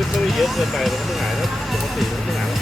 ไม่เยอะเกินไปมันก็ไม่หายแล้วปกติมันก็ไม่หายแล้ว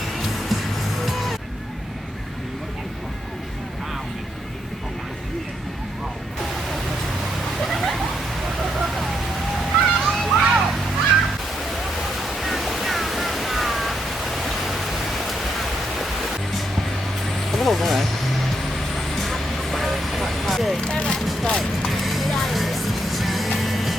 เขาผสมตรงไหน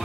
เช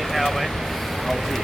็คแอลไหมเอาสิ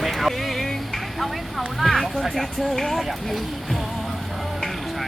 ไม่เอาเอาให้เขาล่ะคนที่เธอรักอยู่ใช่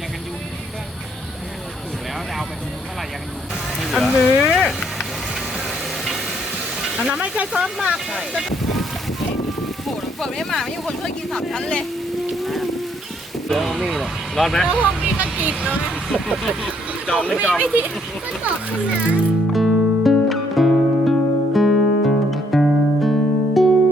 ยังกันยุงถูกแล้วจะเอาไปตรงนู้นเท่าไหร่ยังกันยุงอันนี้อันนั้นไม่ใช่ซอสหมักโหเปิดไม่มาไม่มีคนช่วยกิน ร้อนไหม แล้วห้องนี้ก็กินเลยจองไม่จองไม่ทิ้งมันบอกขึ้นนะ